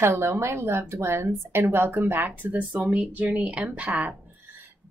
Hello, my loved ones, and welcome back to the Soulmate Journey Empath.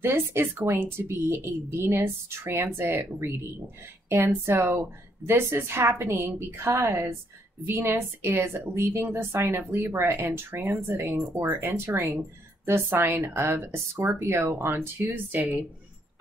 This is going to be a Venus transit reading. And so this is happening because Venus is leaving the sign of Libra and transiting or entering the sign of Scorpio on Tuesday,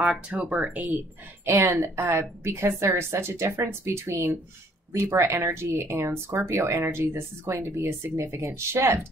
October 8th. And uh, because there is such a difference between Libra energy and Scorpio energy, this is going to be a significant shift.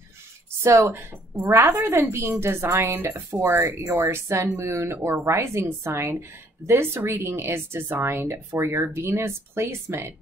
So rather than being designed for your sun, moon, or rising sign, this reading is designed for your Venus placement.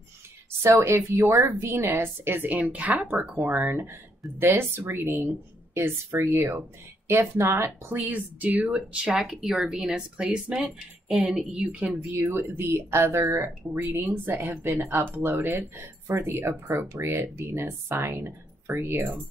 So if your Venus is in Capricorn, this reading is for you. If not, please do check your Venus placement and you can view the other readings that have been uploaded for the appropriate Venus sign for you.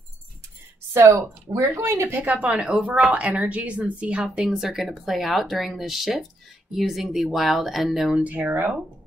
So we're going to pick up on overall energies and see how things are going to play out during this shift using the Wild Unknown Tarot.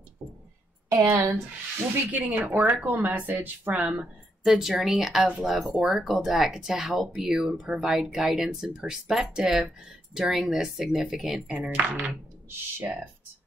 And we'll be getting an oracle message from the Journey of Love Oracle deck to help you and provide guidance and perspective during this significant energy shift.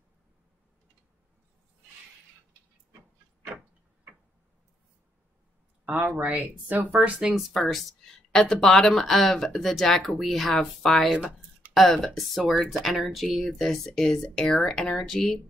All right, so first things first, at the bottom of the deck, we have five of swords energy. This is air energy.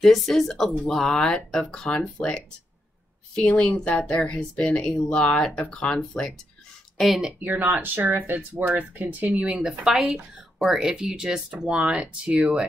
This is a lot of conflict, feeling that there has been a lot of conflict and you're not sure if it's worth continuing the fight or if you just want to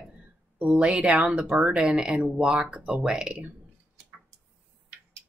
lay down the burden and walk away.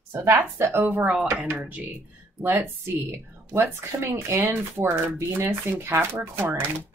So that's the overall energy. Let's see what's coming in for Venus and Capricorn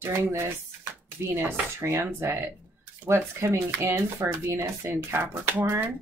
during this Venus transit. What's coming in for Venus and Capricorn?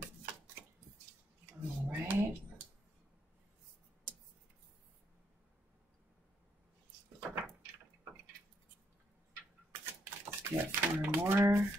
All right. Let's get four more.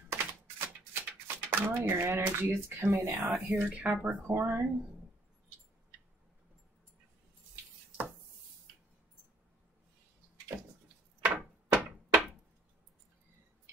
All your energy is coming out here, Capricorn.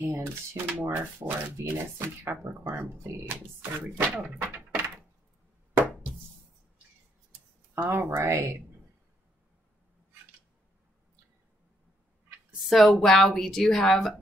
And two more for Venus and Capricorn, please. There we go. All right. So, wow, we do have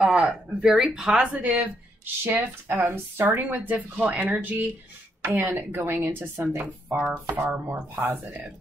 a very positive shift, um, starting with difficult energy and going into something far, far more positive.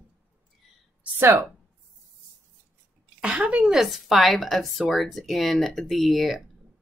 So, having this Five of Swords in the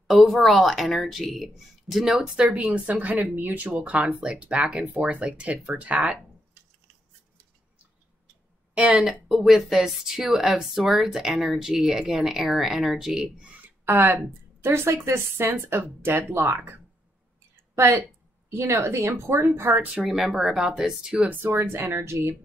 overall energy denotes there being some kind of mutual conflict back and forth, like tit for tat. And with this Two of Swords energy, again, air energy, um, there's like this sense of deadlock. But, you know, the important part to remember about this Two of Swords energy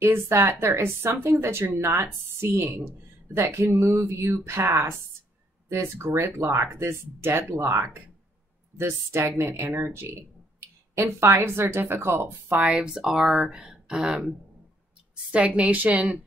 is that there is something that you're not seeing that can move you past this gridlock, this deadlock, this stagnant energy. And fives are difficult. Fives are um, stagnation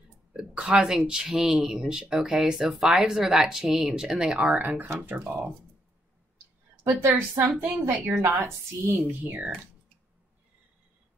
causing change. Okay, so fives are that change and they are uncomfortable. But there's something that you're not seeing here.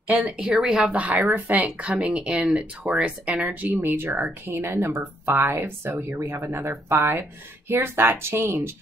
And here we have the Hierophant coming in Taurus energy, major arcana, number five. So here we have another five. Here's that change,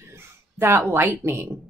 that lightning.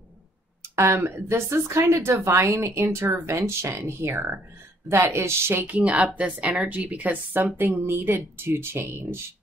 Um, this is kind of divine intervention here that is shaking up this energy because something needed to change.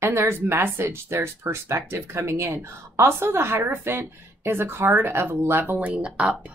And there's message, there's perspective coming in. Also, the Hierophant is a card of leveling up.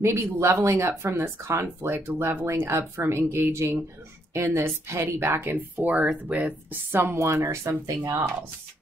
Maybe leveling up from this conflict, leveling up from engaging in this petty back and forth with someone or something else.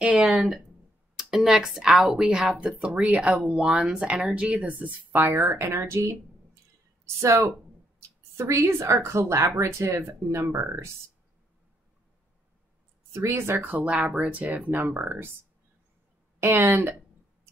And Next out, we have the Three of Wands energy. This is fire energy. So threes are collaborative numbers. Threes are collaborative numbers. And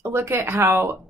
look at how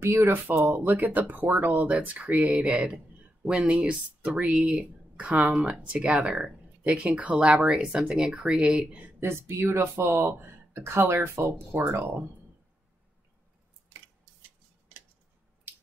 beautiful. Look at the portal that's created when these three come together. They can collaborate something and create this beautiful, colorful portal.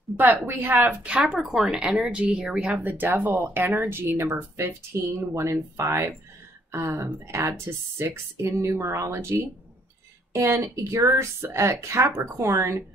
But we have Capricorn energy here. We have the devil energy, number 15, 1 and 5. Um, add to 6 in numerology. And your uh, Capricorn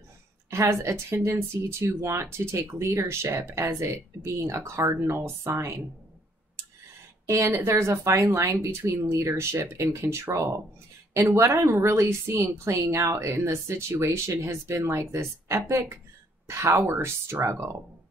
has a tendency to want to take leadership as it being a cardinal sign. And there's a fine line between leadership and control. And what I'm really seeing playing out in the situation has been like this epic power struggle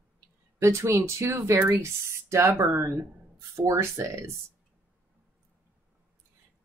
between two very stubborn forces.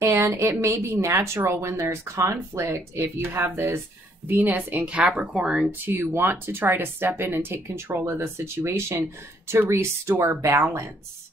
And it may be natural when there's conflict if you have this Venus in Capricorn to want to try to step in and take control of the situation to restore balance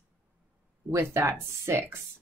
with that six.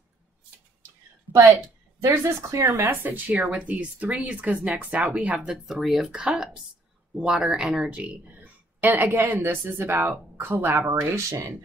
But there's this clear message here with these threes because next out we have the three of cups, water energy. And again, this is about collaboration.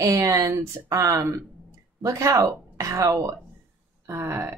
And um, look how how uh,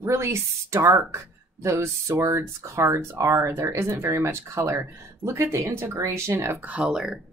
really stark those swords cards are. There isn't very much color. Look at the integration of color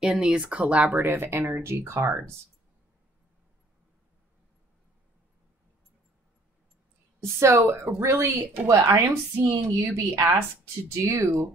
in these collaborative energy cards. So really what I am seeing you be asked to do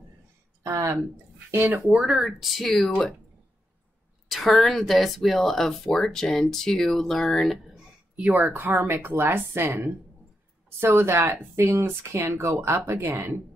um, in order to turn this wheel of fortune to learn your karmic lesson so that things can go up again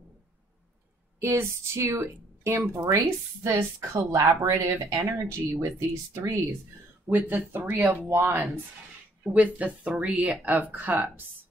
is to embrace this collaborative energy with these threes, with the three of wands, with the three of cups.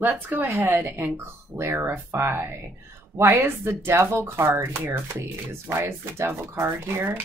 Let's go ahead and clarify. Why is the devil card here, please? Why is the devil card here?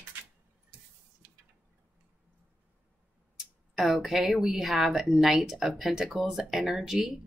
Okay, we have Knight of Pentacles energy.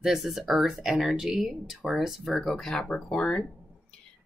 This is Earth energy, Taurus, Virgo, Capricorn.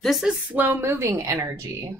This is slow moving energy.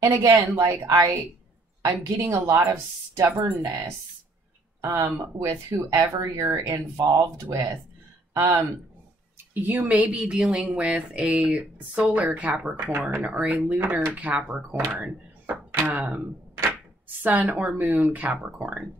And again, like I, I'm getting a lot of stubbornness um, with whoever you're involved with. Um, you may be dealing with a solar Capricorn or a lunar Capricorn. Um, sun or moon Capricorn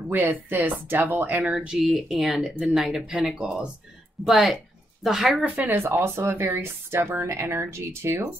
with this devil energy and the Knight of Pentacles. But the Hierophant is also a very stubborn energy too.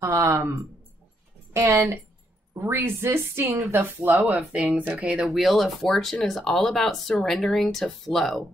Um, and resisting the flow of things, okay? The Wheel of Fortune is all about surrendering to flow.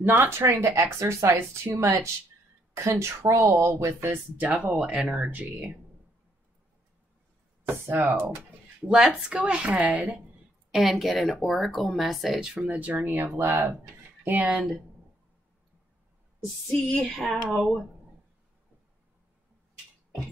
Not trying to exercise too much control with this devil energy. So let's go ahead and get an oracle message from the journey of love and see how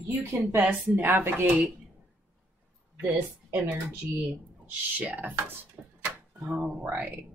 you can best navigate this energy shift. All right.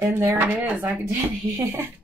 And there it is. I did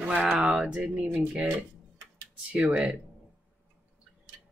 Wow, didn't even get to it.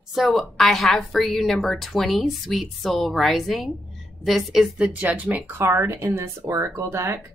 So I have for you number 20, Sweet Soul Rising. This is the judgment card in this oracle deck.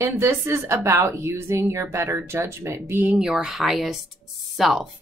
And this is about using your better judgment, being your highest self.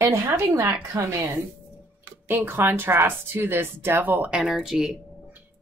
And having that come in, in contrast to this devil energy,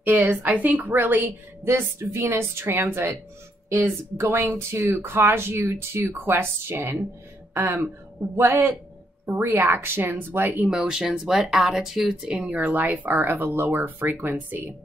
is I think really this Venus transit is going to cause you to question um, what reactions, what emotions, what attitudes in your life are of a lower frequency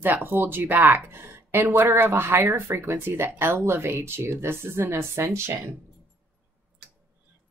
that hold you back, and what are of a higher frequency that elevate you. This is an ascension.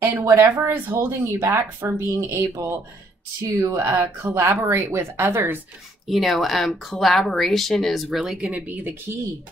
And whatever is holding you back from being able to uh, collaborate with others, you know, um, collaboration is really going to be the key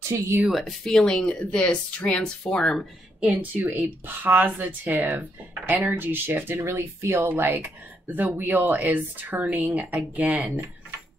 to you feeling this transform into a positive energy shift and really feel like the wheel is turning again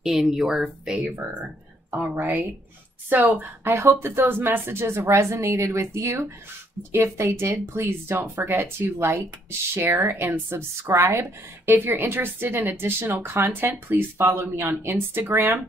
in your favor. All right. So I hope that those messages resonated with you. If they did, please don't forget to like, share, and subscribe. If you're interested in additional content, please follow me on Instagram.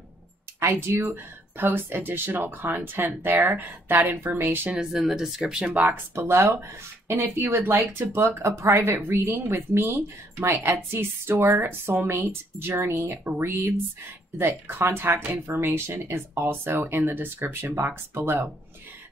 I do post additional content there. That information is in the description box below. And if you would like to book a private reading with me, my Etsy store, Soulmate Journey Reads, the contact information is also in the description box below.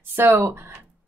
So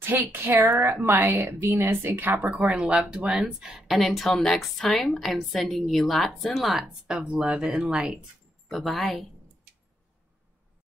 take care, my Venus and Capricorn loved ones. And until next time, I'm sending you lots and lots of love and light. Bye bye.